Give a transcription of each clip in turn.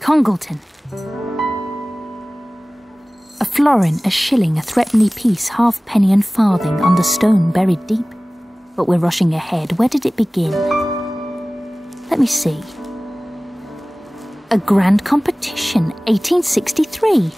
Congleton. A florin, a shilling, a threepenny piece, halfpenny and farthing under stone buried deep. But we're rushing ahead. Where did it begin? Let me see. A grand competition, 1863.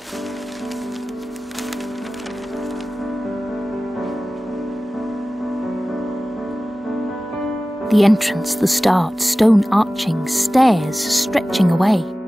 The entrance, the start, stone arching, stairs stretching away.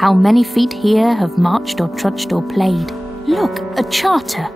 How many feet here have marched or trudged or played? Look, a charter,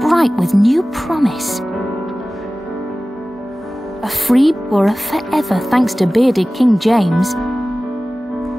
bright with new promise. A free borough forever, thanks to bearded King James.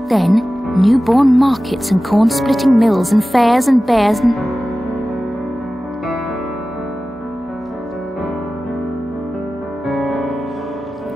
Then, newborn markets and corn splitting mills and fairs and bears and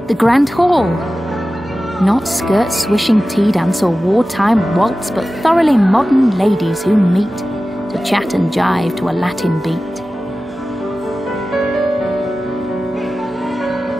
the Grand Hall. Not skirt swishing tea dance or wartime waltz, but thoroughly modern ladies who meet to chat and jive to a Latin beat.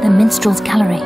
The Minstrel's Gallery.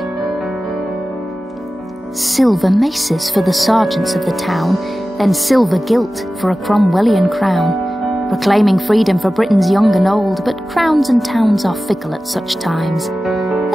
Silver maces for the sergeants of the town, then silver gilt for a Cromwellian crown, proclaiming freedom for Britain's young and old, but crowns and towns are fickle at such times.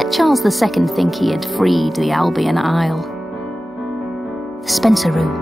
Let Charles II think he had freed the Albion Isle. The Spencer Room.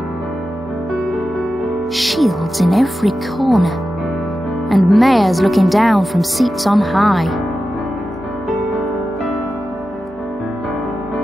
Shields in every corner, and mayors looking down from seats on high.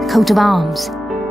The coat of arms,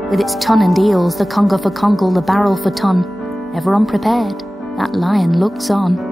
with its ton and eels, the conger for congle, the barrel for ton, ever unprepared, that lion looks on.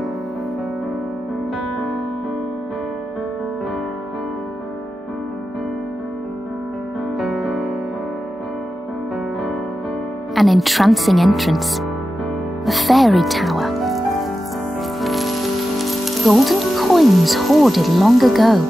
An entrancing entrance, a fairy tower. Golden coins hoarded long ago,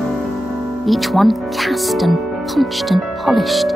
each one cast and punched and polished,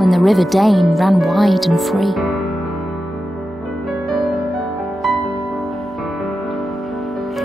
when the River Dane ran wide and free.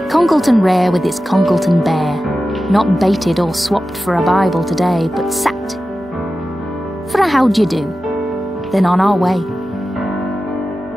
Congleton rare with its Congleton bear, not baited or swapped for a Bible today, but sat for a how d'ye do then on our way.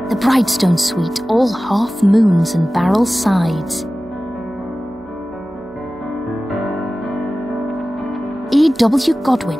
The Bridestone Suite, all half moons and barrel sides. E.W. Godwin,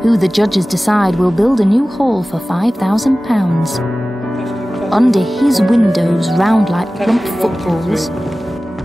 who the judges decide will build a new hall for £5,000. Under his windows, round like plump footballs,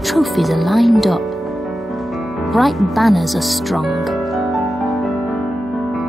trophies are lined up. Bright banners are strung.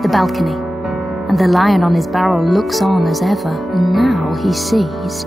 The balcony and the lion on his barrel looks on as ever, and now he sees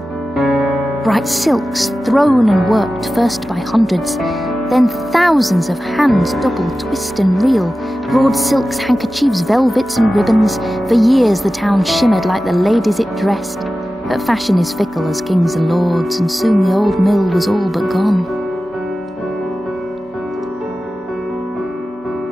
bright silks thrown and worked first by hundreds, then thousands of hands double, twist and reel, broad silks, handkerchiefs, velvets and ribbons. For years the town shimmered like the ladies it dressed, but fashion is fickle as kings and lords, and soon the old mill was all but gone.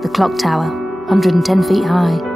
The clock tower, 110 feet high,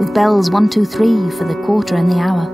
with bells one, two, three for the quarter and the hour.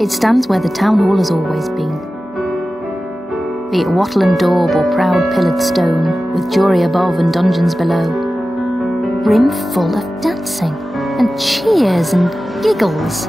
It stands where the town hall has always been. Be it wattle and daub or proud pillared stone, with jury above and dungeons below. Brim full of dancing and cheers and giggles.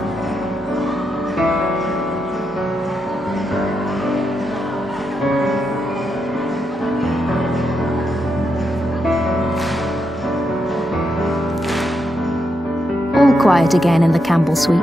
Quiet again in the Campbell suite.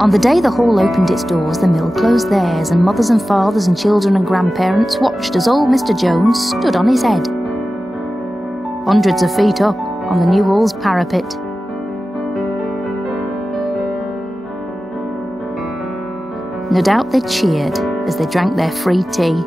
On the day the hall opened its doors, the mill closed theirs, and mothers and fathers and children and grandparents watched as old Mr. Jones stood on his head. Hundreds of feet up on the new hall's parapet. No doubt they cheered as they drank their free tea,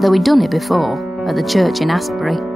though he'd done it before at the church in Astbury.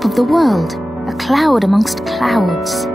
Top of the world, a cloud amongst clouds.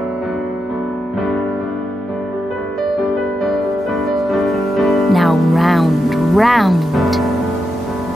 Now round, round,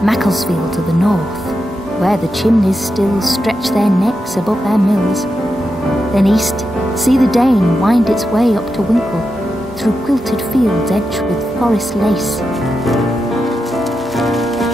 Macclesfield to the north, where the chimneys still stretch their necks above their mills. Then east, see the Dane wind its way up to Wincle, through quilted fields edged with forest lace.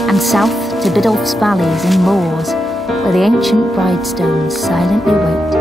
And south to Biddulph's valleys and moors, where the ancient bridestones silently wait.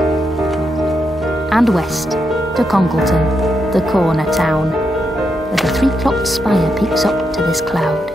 And west to Congleton, the corner town, where the three-clocked spire peeks up to this cloud.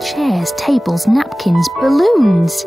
Chairs, tables, napkins, balloons.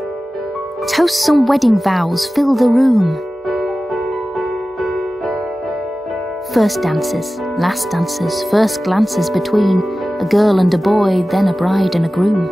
Toasts and wedding vows fill the room. First dances, last dances, first glances between a girl and a boy, then a bride and a groom.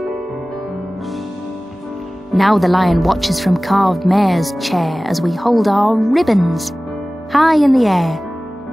Now the lion watches from carved mayor's chair as we hold our ribbons high in the air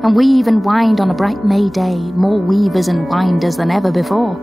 and weave and wind on a bright May day, more weavers and winders than ever before.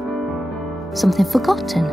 Something forgotten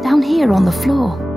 down here on the floor.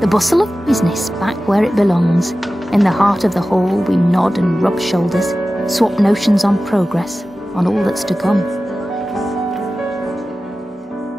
The bustle of business back where it belongs. In the heart of the hall, we nod and rub shoulders, swap notions on progress, on all that's to come.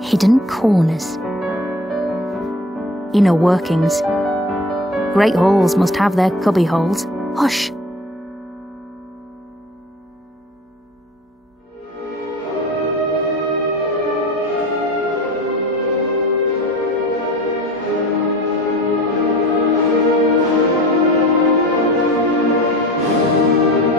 Hidden corners. Inner workings. Great halls must have their cubby holes. Hush!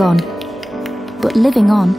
Gone, but living on,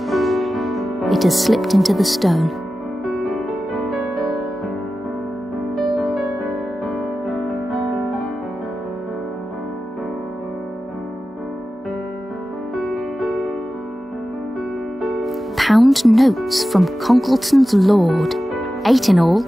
it has slipped into the stone. Pound notes from Congleton's Lord, eight in all,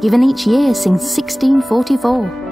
given each year since 1644.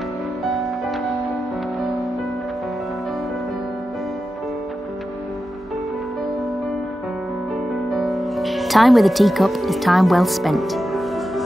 Time with a teacup is time well spent.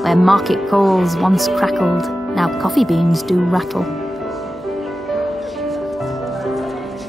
Where market calls once crackled, now coffee beans do rattle.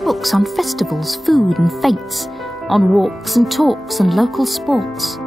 Books on festivals, food and fates, on walks and talks and local sports,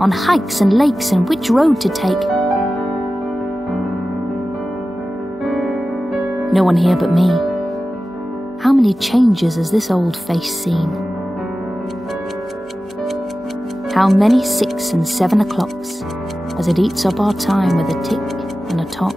on hikes and lakes and which road to take. No one here but me. How many changes has this old face seen? How many six and seven o'clocks as it eats up our time with a tick and a tock.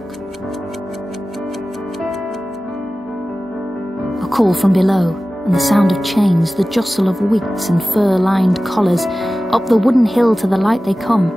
A call from below, and the sound of chains, the jostle of wigs and fur-lined collars, up the wooden hill to the light they come,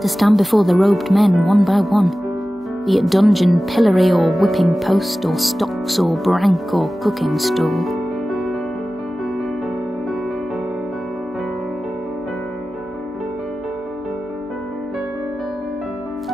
to stand before the robed men one by one, be it dungeon, pillory or whipping post, or stocks or brank or cucking stool.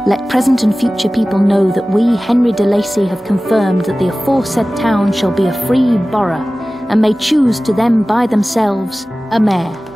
Let present and future people know that we, Henry de Lacy, have confirmed that the aforesaid town shall be a free borough, and may choose to them by themselves a mayor.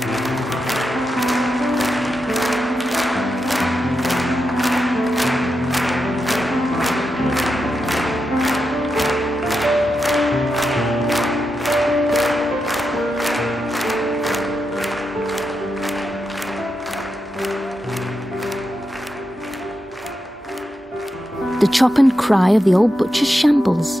Chop and cry of the old butcher's shambles.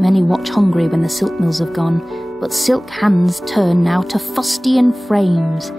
Many watch hungry when the silk mills have gone, but silk hands turn now to fustian frames,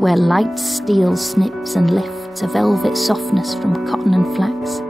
where light steel snips and lifts a velvet softness from cotton and flax.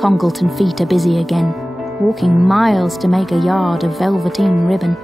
Congleton feet are busy again, walking miles to make a yard of velveteen ribbon.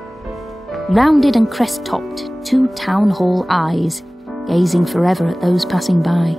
Rounded and crest topped, two town hall eyes, gazing forever at those passing by.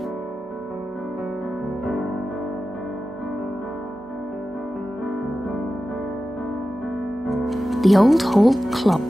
The old hall clock,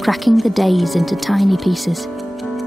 cracking the days into tiny pieces,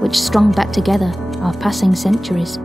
which strung back together our passing centuries.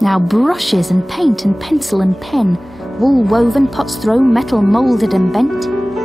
Now brushes and paint and pencil and pen wool woven, pots thrown, metal moulded and bent.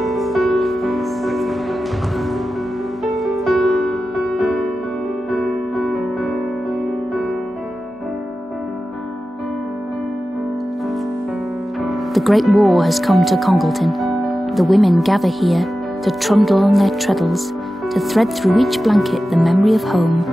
Great War has come to Congleton. The women gather here to trundle on their treadles, to thread through each blanket the memory of home.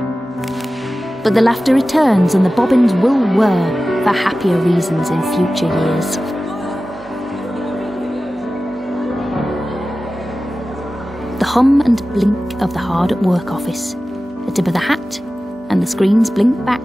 But the laughter returns and the bobbins will whir for happier reasons in future years. The hum and blink of the hard at work office, the tip of the hat, and the screens blink back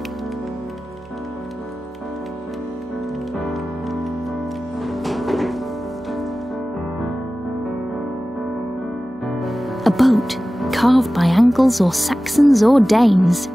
carved by Angles or Saxons or Danes.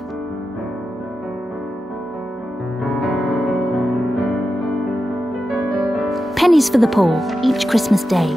Pennies for the poor each Christmas day.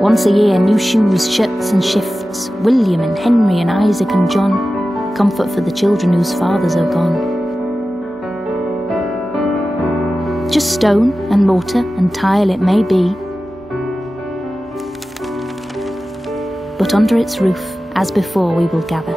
Once a year, new shoes, shirts, and shifts. William and Henry and Isaac and John. Comfort for the children whose fathers are gone. Just stone and mortar and tile it may be, but under its roof, as before, we will gather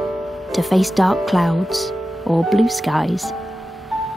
to face dark clouds or blue skies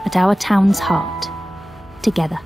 at our town's heart together.